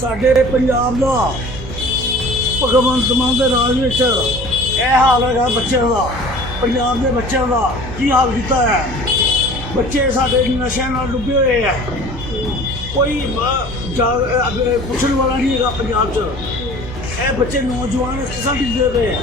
ਸਾਡੇ ਪੰਜਾਬ ਦਾ ਭਗਵੰਤ ਮਾਨ ਦੇ ਰਾਜ ਵਿੱਚ ਇਹ ਹਾਲ ਹੈਗਾ ਬੱਚਿਆਂ ਦਾ ਪੰਜਾਬ ਦੇ ਬੱਚਿਆਂ ਦਾ ਕੀ ਹਾਲ ਕੀਤਾ ਹੈ? ਬੱਚੇ ਸਾਡੇ ਨਸ਼ਿਆਂ ਨਾਲ ਡੁੱਬੇ ਹੋਏ ਹੈ। ਕੋਈ ਅਹ, ਅੱਗੇ ਪੁੱਛਣ ਵਾਲਾ ਨਹੀਂ ਹੈਗਾ ਪੰਜਾਬ 'ਚ। ਇਹ ਬੱਚੇ ਨੌਜਵਾਨ ਇਸ ਕਿਸਮ ਦੇ ਪਏ ਹੈ।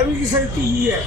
ਇਹ ਵੀ ਕਿਸੇ ਦੀ ਧੀ ਹੈ।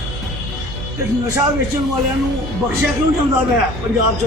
ਤੇ ਨਸ਼ਾ ਵੇਚਣ ਵਾਲਿਆਂ ਨੂੰ ਬਖਸ਼ਿਆ ਕਿਉਂ ਜਾਂਦਾ ਪਿਆ ਪੰਜਾਬ 'ਚ?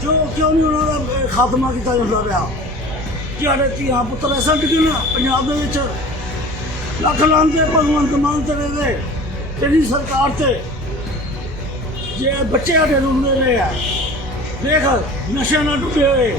ਕਿਉਂ ਕਿਉਂ ਨਹੀਂ ਉਹਨਾਂ ਦਾ ਖਾਤਮਾ ਕੀਤਾ ਜਾਂਦਾ ਪਿਆ? ਕਿ ਸਾਡੇ ਧੀਆਂ ਪੁੱਤਰ ਐਸਾ ਡਿੱਗਣ ਪੰਜਾਬ ਦੇ ਵਿੱਚ ਲੱਖ ਲਾਂਦੇ ਭਗਵੰਤ ਮਾਨ ਤੇਰੇ ਦੇ, ਤੇਰੀ ਸਰਕਾਰ ਤੇ ਜੇ ਬੱਚੇ ਸਾਡੇ ਰੁੰਦੇ ਰਹੇ ਆ, ਦੇਖ ਨਸ਼ੇ ਨਾਲ ਡੁੱਬੇ ਹੋਏ,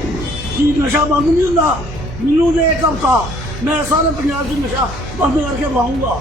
ਕੀ ਨਸ਼ਾ ਬੰਦ ਨਹੀਂ ਹੁੰਦਾ? ਮੈਨੂੰ ਦੇ ਇੱਕ ਹਫ਼ਤਾ, ਮੈਂ ਸਾਰੇ ਪੰਜਾਬ 'ਚ ਨਸ਼ਾ ਬੰਦ ਕਰਕੇ ਵਾਹੂੰਗਾ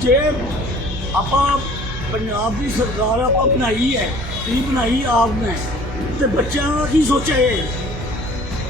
ਜੇ ਆਪਾਂ ਪੰਜਾਬ ਦੀ ਸਰਕਾਰ ਆਪਾਂ ਬਣਾਈ ਹੈ ਇਹ ਬਣਾਈ ਆਪ ਨੇ, ਤੇ ਬੱਚਿਆਂ ਦਾ ਕੀ ਸੋਚਿਆ ਇਹ?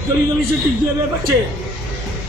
ਗਲੀ ਗਲੀ 'ਚ ਟਿਕਦੇ ਪਏ ਬੱਚੇ।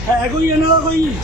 ਹੈ ਕੋਈ ਇਹਨਾਂ ਦਾ ਕੋਈ?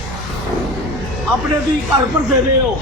ਆਪਣੇ ਤੁਸੀਂ ਘਰ ਭਰਦੇ ਰਹੇ ਹੋ।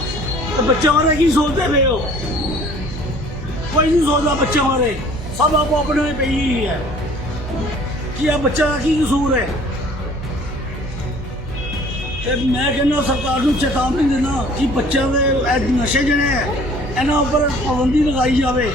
ਤੇ ਬੱਚਿਆਂ ਬਾਰੇ ਕੀ ਸੋਚਦੇ ਰਹੇ ਹੋ? ਕੋਈ ਨਹੀਂ ਸੋਚਦਾ ਬੱਚਿਆਂ ਬਾਰੇ। ਸਭ ਆਪੋ ਆਪਣੇ ਪਈ ਹੈ। ਕਿ ਇਹ ਬੱਚਾ ਦਾ ਕੀ ਕਸੂਰ ਹੈ? ਤੇ ਮੈਂ ਕਹਿੰਦਾ ਸਰਕਾਰ ਨੂੰ ਚੇਤਾਵਨੀ ਦੇਣਾ ਕਿ ਬੱਚਿਆਂ ਦੇ ਇਹ ਨਸ਼ੇ ਜਿਹੜੇ ਹੈ, ਇਹਨਾਂ ਉੱਪਰ ਪਾਬੰਦੀ ਲਗਾਈ ਜਾਵੇ।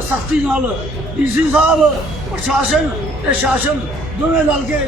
ਸਖਤੀ ਨਾਲ। ਡੀਸੀ ਸਾਹਿਬ, ਪ੍ਰਸ਼ਾਸਨ ਤੇ ਸ਼ਾਸਨ ਦੋਵੇਂ ਰਲ ਕੇ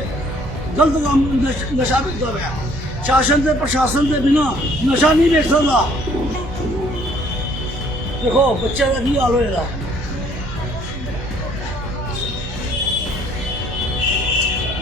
ਗਲਤ ਕੰਮ ਨਸ਼ਾ ਵੇਚਦਾ ਪਿਆ ਸ਼ਾਸਨ ਤੇ ਪ੍ਰਸ਼ਾਸਨ ਦੇ ਬਿਨਾ ਨਸ਼ਾ ਨਹੀਂ ਵੇਚ ਸਕਦਾ। ਦੇਖੋ ਬੱਚੇ ਦਾ ਕੀ ਹਾਲ ਹੋਏਗਾ?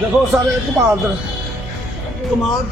ਦੇਖੋ, ਸਾਰੇ ਕਮਾਲ ਕਮਾਲ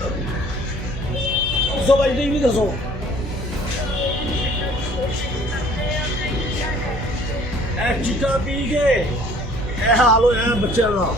ਸੋ ਬਾਈ ਦੀ ਵੀ ਦੱਸੋ। ਐ ਚਿੱਟਾ ਪੀ ਕੇ ਇਹ ਹਾਲ ਹੋਇਆ ਬੱਚਿਆਂ ਦਾ।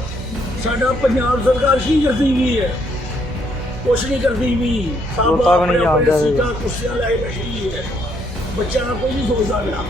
ਸਾਡਾ ਪੰਜਾਬ ਸਰਕਾਰ ਕੀ ਕਰਦੀ ਵੀ ਹੈ? ਕੁਛ ਨਹੀਂ ਕਰਦੀ ਵੀ। ਸਭ ਰੋਤਾ ਵੀ ਨਹੀਂ ਆਪਣੇ ਆਪਣੇ ਜਾਂਦਾ ਜੀ। ਸੀਟਾਂ ਕੁਰਸੀਆਂ ਲੈ ਕੇ ਬੈਠੀ ਹੈ। ਬੱਚਿਆਂ ਦਾ ਕੋਈ ਨਹੀਂ ਸੋਚਦਾ ਪਿਆ।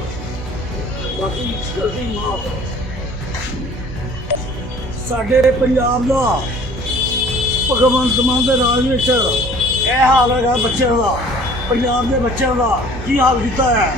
ਬਾਕੀ ਗਲਤੀ ਮਾਫ। ਸਾਡੇ ਪੰਜਾਬ ਦਾ ਭਗਵੰਤ ਮਾਨ ਦੇ ਰਾਜ ਵਿੱਚ ਇਹ ਹਾਲ ਹੈਗਾ ਬੱਚਿਆਂ ਦਾ। ਪੰਜਾਬ ਦੇ ਬੱਚਿਆਂ ਦਾ ਕੀ ਹਾਲ ਕੀਤਾ ਹੈ?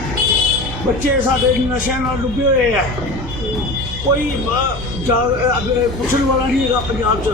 ਬੱਚੇ ਸਾਡੇ ਨਸ਼ਿਆਂ ਨਾਲ ਡੁੱਬੇ ਹੋਏ ਹੈ। ਕੋਈ ਅਹ, ਜਾ- ਅੱਗੇ ਪੁੱਛਣ ਵਾਲਾ ਨਹੀਂ ਹੈਗਾ ਪੰਜਾਬ 'ਚ।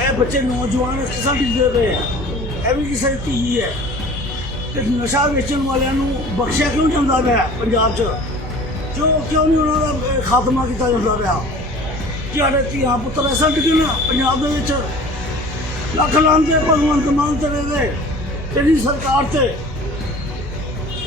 ਇਹ ਬੱਚੇ ਨੌਜਵਾਨ ਇਸ ਕਿਸਮ ਡਿੱਗਦੇ ਪਏ ਹੈ ਇਹ ਵੀ ਕਿਸੇ ਦੀ ਧੀ ਹੈ। ਤੇ ਨਸ਼ਾ ਵੇਚਣ ਵਾਲਿਆਂ ਨੂੰ ਬਖਸ਼ਿਆ ਕਿਉਂ ਜਾਂਦਾ ਪਿਆ ਪੰਜਾਬ 'ਚ? ਕਿਉਂ ਕਿਉਂ ਨਹੀਂ ਉਹਨਾਂ ਦਾ ਅਹ, ਖਾਤਮਾ ਕੀਤਾ ਜਾਂਦਾ ਪਿਆ? ਕਿ ਸਾਡੇ ਧੀਆਂ ਪੁੱਤਰ ਐਸਾ ਡਿੱਗਣ ਪੰਜਾਬ ਦੇ ਵਿੱਚ ਲੱਖ ਲਾਂਦੇ ਭਗਵੰਤ ਮਾਨ ਤੇਰੇ ਦੇ ਤੇਰੀ ਸਰਕਾਰ ਤੇ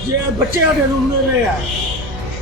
ਜੇ ਬੱਚੇ ਸਾਡੇ ਰੁੰਦੇ ਰਹੇ ਆ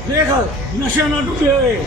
ਦੇਖ ਨਸ਼ੇ ਨਾਲ ਡੁੱਬੇ ਹੋਏ।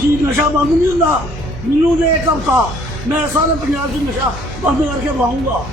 ਕੀ ਨਸ਼ਾ ਬੰਦ ਨਹੀਂ ਹੁੰਦਾ? ਮੈਨੂੰ ਦੇ ਇੱਕ ਹਫ਼ਤਾ। ਮੈਂ ਸਾਰੇ ਪੰਜਾਬ 'ਚ ਨਸ਼ਾ ਬੰਦ ਕਰਕੇ ਵਾਹੂੰਗਾ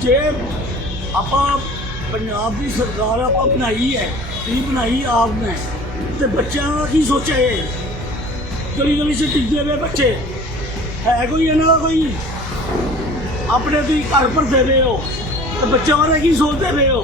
ਜੇ ਆਪਾਂ ਪੰਜਾਬ ਦੀ ਸਰਕਾਰ ਆਪਾਂ ਬਣਾਈ ਹੈ ਇਹ ਬਣਾਈ ਆਪ ਨੇ, ਤੇ ਬੱਚਿਆਂ ਦਾ ਕੀ ਸੋਚਿਆ ਇਹ? ਗਲੀ ਗਲੀ ਸੇ ਟਿਕਦੇ ਪਏ ਬੱਚੇ। ਹੈ ਕੋਈ ਇਹਨਾਂ ਦਾ ਕੋਈ? ਆਪਣੇ ਤੁਸੀਂ ਘਰ ਭਰਦੇ ਪਏ ਹੋ, ਤੇ ਬੱਚਿਆਂ ਬਾਰੇ ਕੀ ਸੋਚਦੇ ਪਏ ਹੋ?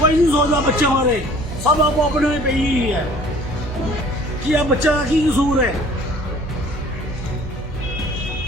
ਕੋਈ ਨਹੀਂ ਸੋਚਦਾ ਬੱਚਿਆਂ ਬਾਰੇ। ਸਭ ਆਪੋ ਆਪਣੇ ਵਿੱਚ ਪਈ ਹੀ ਹੈ। ਕਿ ਇਹ ਬੱਚਾ ਦਾ ਕੀ ਕਸੂਰ ਹੈ?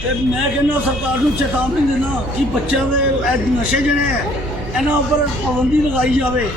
ਤੇ ਮੈਂ ਕਹਿੰਦਾ ਸਰਕਾਰ ਨੂੰ ਚੇਤਾਵਨੀ ਦਿੰਦਾ ਕਿ ਬੱਚਿਆਂ ਦੇ ਇਹ ਨਸ਼ੇ ਜਿਹੜੇ ਹੈ, ਇਹਨਾਂ ਉੱਪਰ ਪਾਬੰਦੀ ਲਗਾਈ ਜਾਵੇ।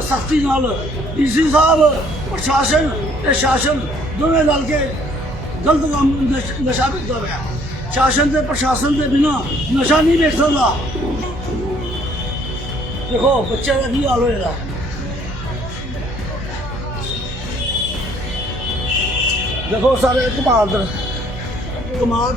ਸਖਤੀ ਨਾਲ ਡੀਸੀ ਸਾਹਿਬ, ਪ੍ਰਸ਼ਾਸਨ ਤੇ ਸ਼ਾਸਨ ਦੋਵੇਂ ਰਲ ਕੇ ਗਲਤ ਕੰਮ ਨਸ਼ਾ ਵੇਚਦਾ ਪਿਆ ਸ਼ਾਸਨ ਤੇ ਪ੍ਰਸ਼ਾਸਨ ਦੇ ਬਿਨਾ ਨਸ਼ਾ ਨਹੀਂ ਵੇਚ ਸਕਦਾ। ਦੇਖੋ, ਬੱਚਿਆਂ ਦਾ ਕੀ ਹਾਲ ਹੋਏਗਾ? ਦੇਖੋ ਸਾਰੇ ਕਮਾਲ ਕਮਾਲ।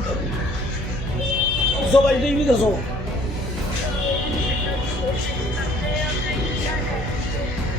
ਸੋ ਬਾਈ ਦੀ ਵੀ ਦੱਸੋ।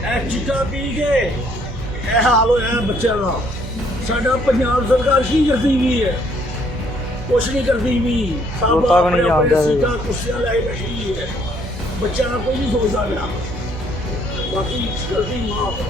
ਇਹ ਚਿੱਟਾ ਪੀ ਕੇ ਇਹ ਹਾਲ ਹੋਇਆ ਬੱਚਿਆਂ ਦਾ। ਸਾਡਾ ਪੰਜਾਬ ਸਰਕਾਰ ਕੀ ਕਰਦੀ ਵੀ ਹੈ? ਕੁਛ ਨਹੀਂ ਕਰਦੀ ਵੀ। ਸਭ ਰੋਤਾ ਵੀ ਨਹੀਂ ਜੀ। ਸੀਟਾਂ ਕੁਰਸੀਆਂ ਲੈ ਕੇ ਬੈਠੀ ਹੈ। ਬੱਚਿਆਂ ਦਾ ਕੋਈ ਨਹੀਂ ਸੋਚਦਾ ਪਿਆ। ਬਾਕੀ ਗਲਤੀ ਮਾਫ।